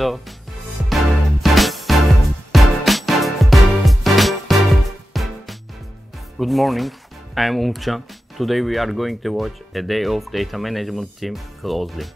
Hello. Good morning. I am Umutcan. Today we are going to watch a day of data management team closely.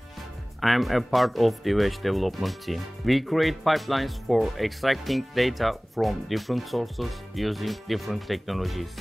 I am a part of the Wedge development team. We create pipelines for extracting data from different sources using different technologies.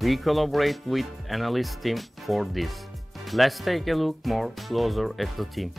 We collaborate with analyst team for this. Let's take a look more closer at the team.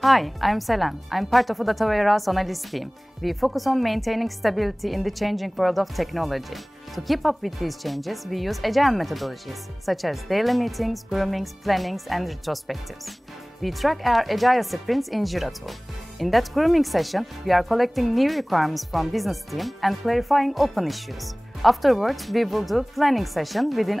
Hi, I'm Selen. I'm part of the Warehouse Analyst team. We focus on maintaining stability in the changing world of technology. To keep up with these changes, we use agile methodologies, such as daily meetings, groomings, plannings, and retrospectives. We track our agile sprints in Jira tool. In that grooming session, we are collecting new requirements from business team and clarifying open issues. Afterwards, we will do planning session within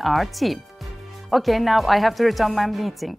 our team. Okay, now I have to return my meeting.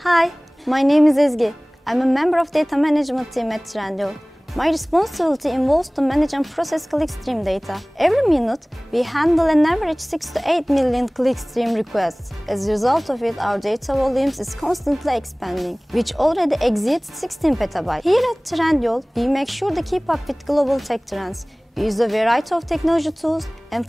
Hi, my name is Ezgi. I'm a member of data management team at Trendyol. My responsibility involves to manage and process clickstream data. Every minute, we handle an average 6 to 8 million clickstream requests. As a result of it, our data volumes is constantly expanding, which already exceeds 16 petabytes. Here at Trendyol, we make sure to keep up with global tech trends. We use a variety of technology tools and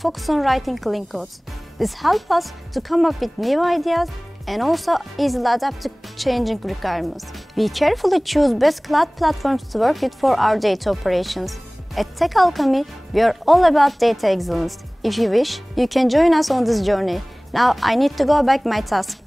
focus on writing clean codes. This helps us to come up with new ideas and also easily adapt to changing requirements. We carefully choose best cloud platforms to work with for our data operations. At Tech Alchemy, we are all about data excellence. If you wish, you can join us on this journey. Now I need to go back my task.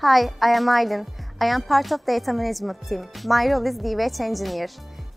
Hi, I am Aylin. I am part of data management team. My role is DWH engineer.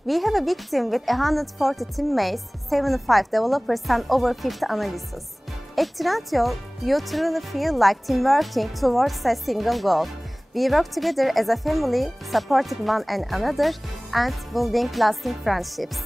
We have a big team with 140 teammates, 75 developers and over 50 analysts. At Trendyol, you truly feel like team working towards a single goal. We work together as a family, supporting one and another and building lasting friendships.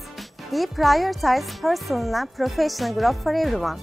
We prioritize personal and professional growth for everyone.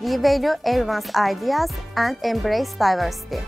We value everyone's ideas and embrace diversity.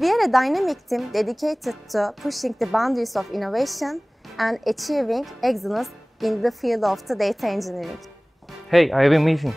We are a dynamic team dedicated to pushing the boundaries of innovation and achieving excellence in the field of the data engineering. Hey, I have a meeting.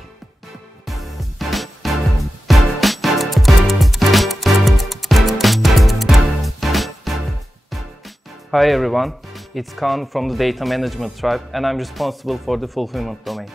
Hi everyone, it's Khan from the Data Management Tribe and I'm responsible for the fulfillment domain.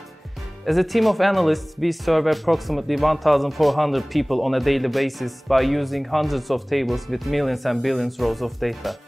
As a team of analysts, we serve approximately 1,400 people on a daily basis by using hundreds of tables with millions and billions rows of data.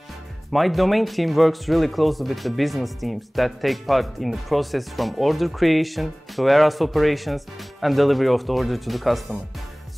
My domain team works really closely with the business teams that take part in the process from order creation to warehouse operations and delivery of the order to the customer.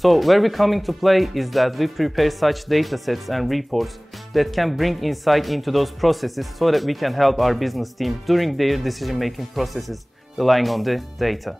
So where we come into play is that we prepare such datasets and reports that can bring insight into those processes so that we can help our business team during their decision-making processes relying on the data.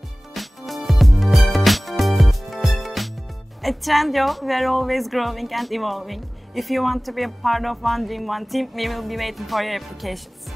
At Trendyol, we are always growing and evolving. If you want to be a part of One Dream One Team, we will be waiting for your applications.